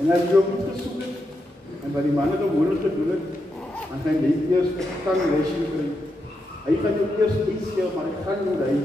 En as jy hom gesoek het en wat die manne gewoonlik gedoen het, gaan hy eers 'n tanglesie kry. Hy gaan jou eers iets sê, maar hy gaan nie hy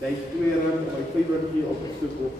hy twee rand of hy vyf rand gee op 'n stuk op.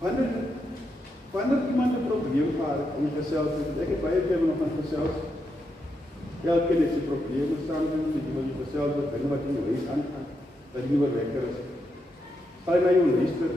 Wanneer wanneer iemand 'n probleem gehad het om gesels het, ek het baie keer nog van gesels. Elke keer is 'n probleem staan en jy wil jy gesels oor dinge wat in jou huis aangaan, dat jy oor lekker is. Sal na jou luister.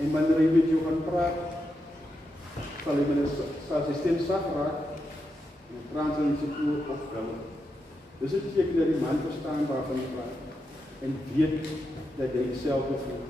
En wanneer hy met jou gaan praat, sal hy met sy stem sag raak en trans in sy oor opbel. Dis dit beteken dat die man verstaan waarvan hy praat en weet dat hy dieselfde voel.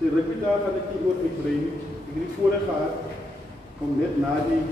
Sy rugby daar gaan ek nie oor uitbrei nie. Ek het die voorreg gehad om net na die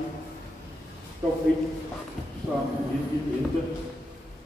top 8 saam die Inter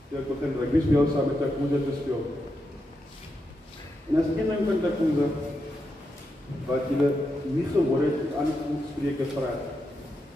toe ek begin rugby speel saam met Takuza te speel. En as een ding van Takuza wat julle nie gehoor het het aan sprekers praat.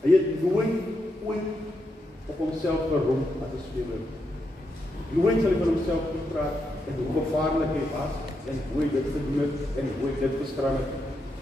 Hy het nooit ooit op homself geroem as 'n speler. Nooit sal hy van homself gepraat en hoe gevaarlik hy was en hoe dit gedoen het en hoe dit gestrang het.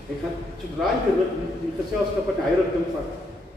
Ek gaan sodra jy die, die, die geselskap in hy rigting vat,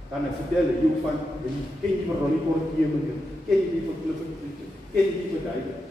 dan ek vertel jy van en jy ken jy vir Ronnie Portier met jy, ken jy vir Clifford Preacher, ken jy vir David.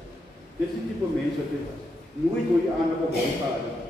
Dis die tipe mens wat hy was. Nooit hoe jy aan op hom gehad het.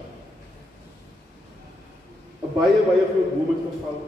'n baie baie groot boom het geval.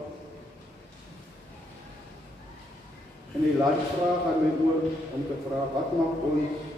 En die laat vra aan my oor om te vra wat maak ons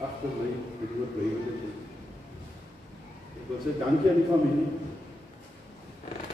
agter my die dood bly dit. Ek wil sê dankie aan die familie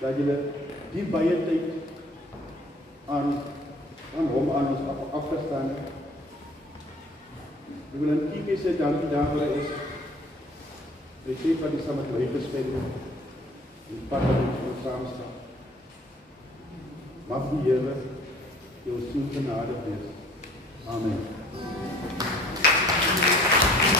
dat julle die baie tyd aan aan hom aan ons af, afgestaan het. Ek wil aan Kiki sê dankie daarvoor hy is. Hy sê wat hy saam met my gespeel het die pad wat ons saam staan. Mag die Here jou siel genade wees. Amen.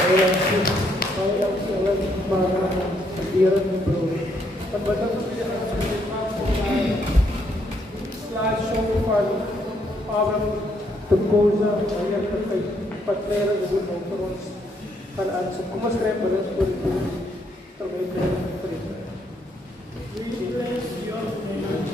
Baie dankie maar hier in broer. Dan wat dan vir die slideshow van Abraham te kosa en het vir patrere gedoen om vir ons gaan aansoek. Kom ons skryf vir ons oor die terwyl ek vir dit. We bless your name.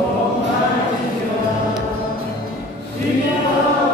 Almighty God, we are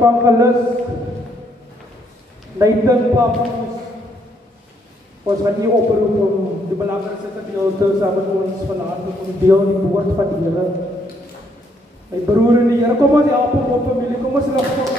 Evangelist Nathan Pappus ons wat hier oproep om die belangrikste gedeelte saam met ons vanaand om deel die woord van die Here. My broer in die Here, kom ons help hom op familie, kom ons lig hom op.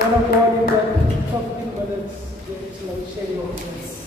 Man of God, you got 15 minutes. Just like share your words.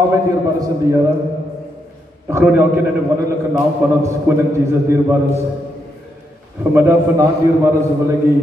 Amen dierbares in die Here. Ek groet elkeen in die wonderlike naam van ons koning Jesus dierbares. Vanmiddag vanaand dierbares wil ek die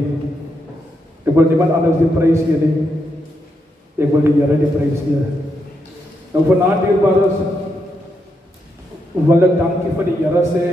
ek wil niemand anders die prys gee nie. Ek wil die Here die prys gee. Nou vanaand dierbares wil ek dankie vir die Here sê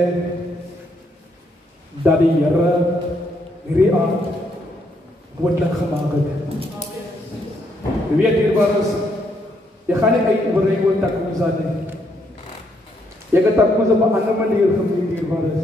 dat die Here hierdie aand moontlik gemaak het. Jy weet dierbares Jy gaan nie uit oor hy oor Takuza nie. Jy het Takuza op 'n ander manier gevoel hierbaar is.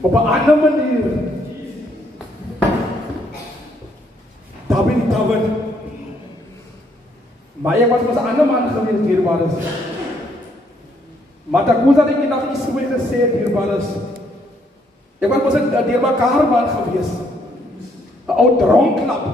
Op 'n ander manier. Ek daar. Maar jy was mos 'n ander man gewees hierbaar is. Maar Takuza het eendag iets vir my gesê hierbaar is. Ek was mos 'n deurmekaar man gewees. 'n Ou dronklap.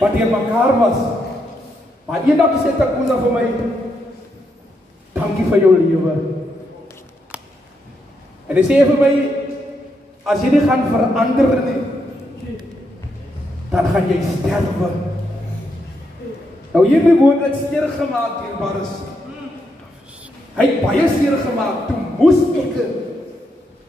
Wat deurmekaar was. Maar eendag sê Takuza vir my, dankie vir jou lewe. En hy sê vir my, as jy nie gaan verander nie, dan gaan jy sterwe. Nou hierdie woord het seer gemaak hierbaar is. Hy het baie seer gemaak, toe moes ek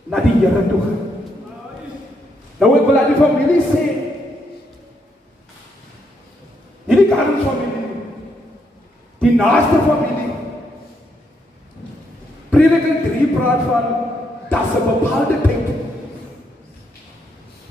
na die Here toe gaan. Nou ek wil aan die familie sê, hierdie kan familie die naaste familie. Prediking 3 praat van dat 'n bepaalde tyd.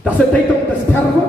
Dat 'n tyd om te sterwe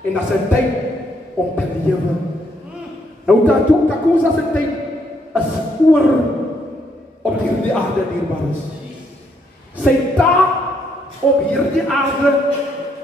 en dat 'n tyd om te lewe. Nou dat toe dat koos as 'n tyd is oor op hierdie aarde dierbaar is. Sy taak op hierdie aarde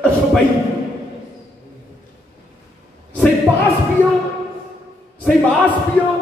is verby. Sy baas speel sy ma speel,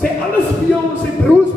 sy alles speel, sy broer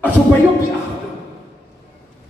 speel, as op die aarde.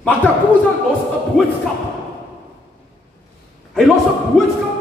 Maar Takuza los 'n boodskap. Hy los 'n boodskap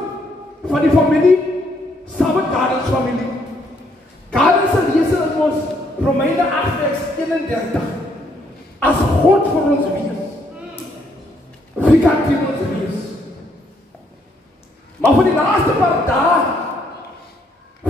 van die familie, met Gardens familie. Gardens se lees in ons Romeine 8 vers 31. As God vir ons wees, wie kan teen ons wees? Maar vir die laaste paar dae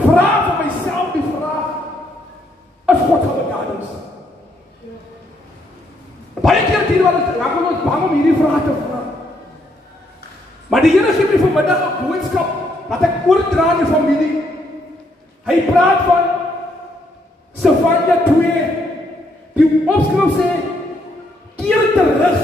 vra vir myself die vraag as God gaan bedaad is. Baie keer hier wat ons raak ons bang om hierdie vrae te vra. Maar die Here gee my vanmiddag 'n boodskap wat ek oordra aan die familie. Hy praat van Sefanja 2. Die opskrif sê keer terug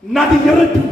na die Here toe.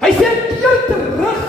Hy sê keer terug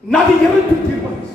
na die Here toe die mens.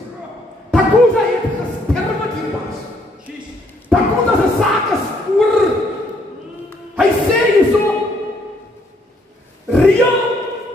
Takosa het gesterf met die mens. Jesus. Takosa se saak is sê hierso. Ria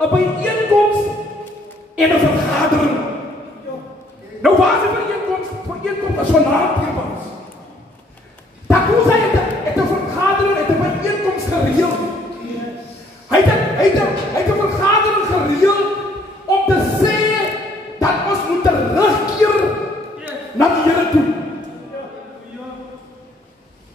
op 'n einkoms en ons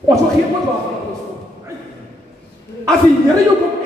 daar's geen oorwaar van 'n apostel as die Here jou kom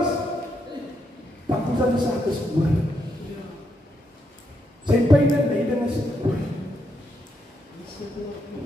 Is dan moet dit saak is oor. Sy pyn en lyding is oor.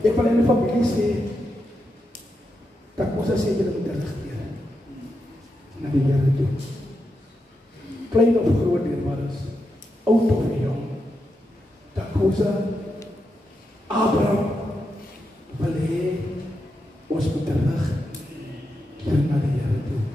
Ek wil in die familie sê dat ons sê jy moet terugkeer na die Here toe. Klein of groot dierbaar is, oud of jong. Dat ons Abraham wil hê ons moet terug keer na die Here toe.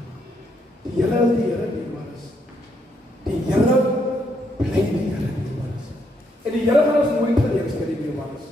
Die Here is die Here dierbaar is. Die Here bly die Here dierbaar is. En die Here gaan ons nooit teleerstel nie dierbaar is.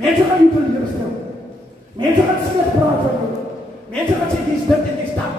Mense gaan jou teleurstel. Mense gaan sleg praat van jou. Mense gaan sê jy's dit en jy's dat.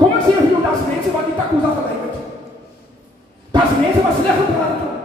Kom ek sê vir jou daar's mense wat nie takusa gelyk het. Daar's mense wat sleg gepraat het.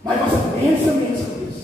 Maar hy was 'n mense mens gewees.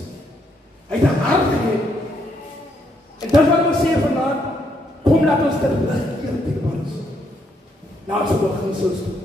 Hy het 'n hart gehad. En dis wat ons sê vanaand, kom laat ons terugkeer dierbaar is. Na ons beginsels toe.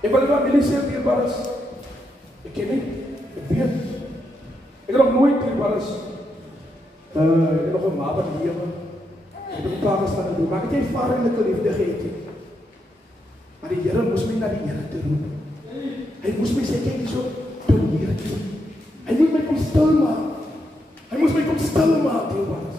Ek wil jullie sê dierbaar is. Ek ken nie. Ek weet. Ek het nog nooit dierbaar is. Uh, ek het nog 'n ma wat lewe. Ek het klaar gestaan en doen, maar ek het vaderlike liefde gehad. Maar die Here moes my na die Here toe roep. Hy moes my sê kyk hierso toe Here toe. Hy moet my kom stil maak. Hy moes my kom stil maak dierbaar is.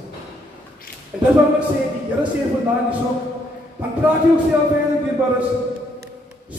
En dis wat ek sê, die Here sê vandag hierso, dan praat jy ook self verder dierbaar is.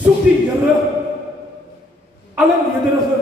Soek die Here alle nederige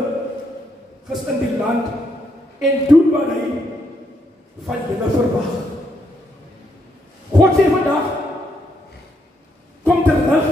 ges in die land en doen wat hy van julle verwag. God sê vandag kom terug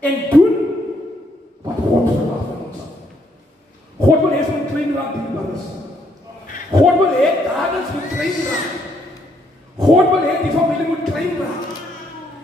en doen wat God verwag van ons. God wil hê ons moet klein raak dierbaar is. God wil hê dadens moet klein raak. God wil hê die familie moet klein raak.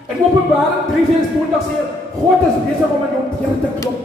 En Openbaring 3:20 sê God is besig om aan jou deur te klop.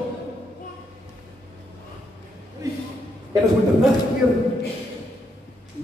En ons moet terugkeer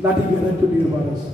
na die Here toe dierbaar is.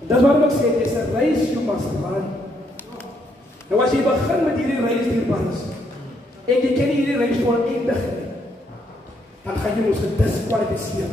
En dis waarom ek sê dis 'n reis jy moet run. Nou as jy begin met hierdie reis dierbaar is, en jy ken hierdie reis voor eindig nie, dan gaan jy mos gediskwalifiseer.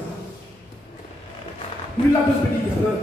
Nie laat ons by die Here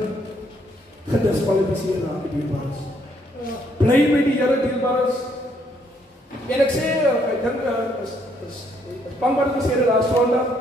gediskwalifiseer raak dierbaar is. Bly by die Here dierbaar is. En ek sê ek dink uh, is is is bang wat gesê het daar Sondag.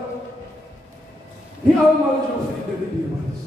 Nie almal is jou vriende die dierbaar is.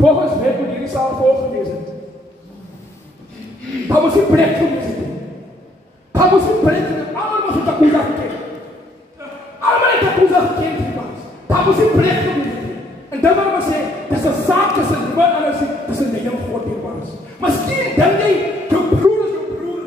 Volgens wet moet hierdie saal vol gewees het. Daar moes 'n plek gewees het. Daar moes 'n plek gewees het. Almal moes dit akkusa ken. Almal het akkusa ken dierbaar is. Daar moes 'n plek gewees het. En dan ek sê, dis 'n saak tussen alles is, tussen Miskien dink jy jou broer is jou broer.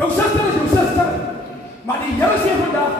Jou suster is jou suster. Maar die Here sê vandag,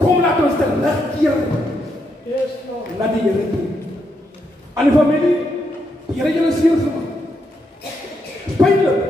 kom laat ons terugkeer. Yes, Lord. En laat die Here toe. Aan die familie, die Here julle seën gemaak. Pynlik.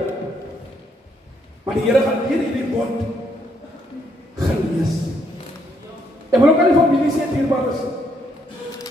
Maar die Here gaan weer hierdie bond genees. En wil ook aan die familie sê dierbaar is.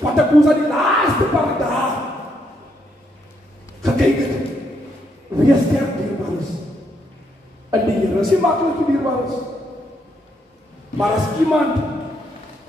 Wat ek moes aan die laaste paar dae gekyk het. Wie sterk dierbaar is. En die Here is nie maklik om dierbaar is. Maar as iemand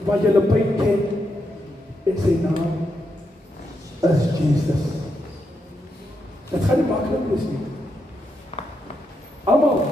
wat julle pyn ken en sy naam is Jesus. Dit gaan nie maklik wees nie. Almal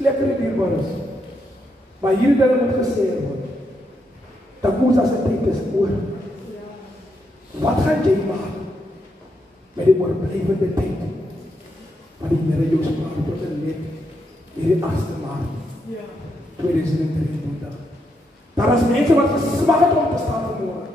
lekker dierbaar is. Maar hierdie dinge moet gesê word. Dan moet as 'n tyd is oor. Wat gaan jy maak met die oorblywende tyd? Wat die Here jou spaar tot en met hierdie 8de Maart. Ja. 2023. Daar is mense wat gesmag het om te staan vanmôre.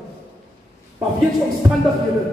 Maar weens omstandighede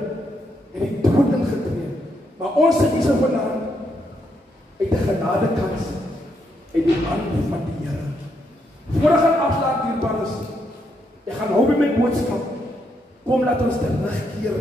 het die dood ingetree. Maar ons sit hier so vanaand uit 'n genade kans uit die hand van die Here. Gaan afsluit dierbaar is, ek gaan hou by my boodskap. Kom laat ons terugkeer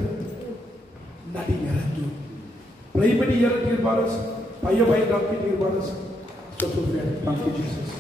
na die Here toe. Bly by die Here dierbaar is. Baie baie dankie dierbaar is. Tot sover. Dankie Jesus.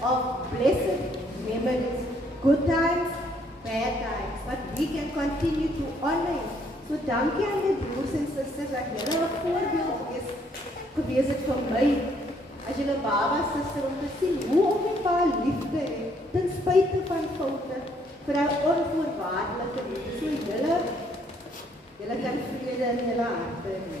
Harte hê.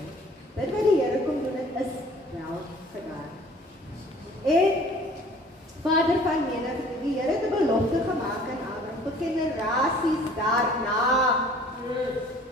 Dit wat die Here kom doen het, is wel gedaan. En Vader van menigte, die Here het 'n belofte gemaak aan Abraham vir generasies daarna.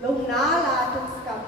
Jou nalatenskap.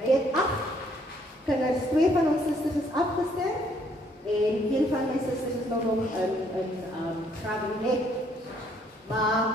Hy het agt kinders, twee van ons susters is afgesterf en een van my susters is nog nog in in um Gravenet. Maar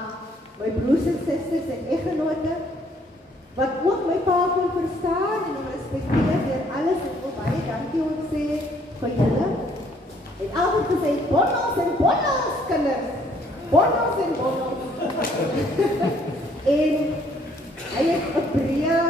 my broers en susters en eggenote wat ook my pa kon verstaan en hom respekteer deur alles en wil baie dankie ons sê vir julle. En altyd gesê bonnos en bonnos kinders. Bonnos en bonnos. en hy het 'n breë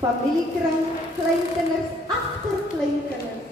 familiekring, kleinkinders, agter kleinkinders.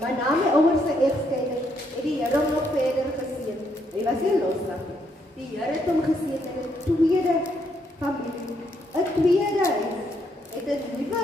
Maar na my ouers se egskeiding het die Here hom verder geseën. Hy was nie loslat nie. Die Here het hom geseën met 'n tweede familie, 'n tweede huis. Het 'n nuwe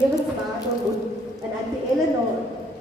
lewensmaat ontmoet in Auntie Eleanor.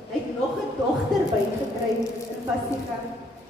Hy het nog 'n dogter bygekry in Pasiga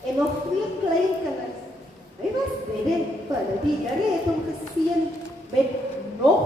en nog twee kleinkinders. Hy was baie vir die Here het hom geseën met nog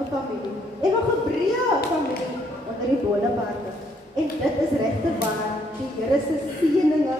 'n familie. En nog 'n breë familie onder die Bonaparte. En dit is regte waar die Here se seëninge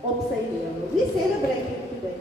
op sy lewe. We celebrate it today.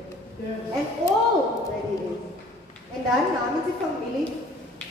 And all that it is. En dan namens die familie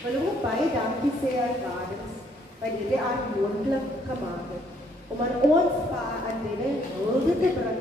wil ek ook baie dankie sê aan Gardens wat hierdie aand moontlik gemaak het om aan ons pa aan hulle hulde te bring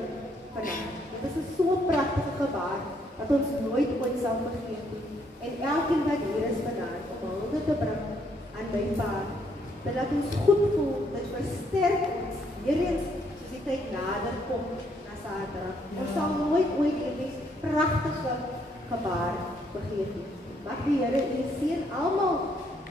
vanaand. Dit is 'n so pragtige gebaar wat ons nooit ooit sal vergeet nie. En elkeen wat hier is vanaand om hulde te bring aan my pa, dat laat ons goed voel, dit versterk ons weer eens soos die tyd nader kom na Saterdag. Ons sal nooit ooit hierdie pragtige gebaar vergeet nie. Mag die Here u seën almal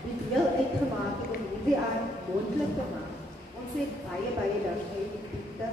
die deel uitgemaak het om hierdie aand moontlik te maak. Ons sê baie baie dankie vir die diepte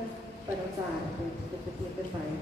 van ons harte. Dit beteken baie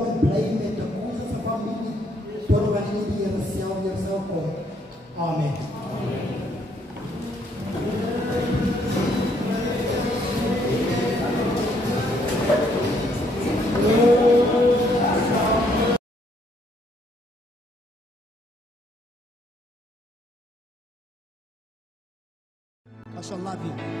shall love you.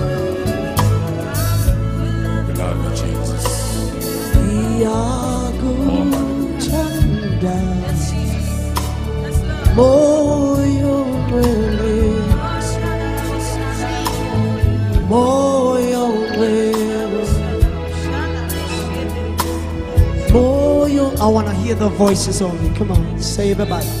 Voices only. Come on say everybody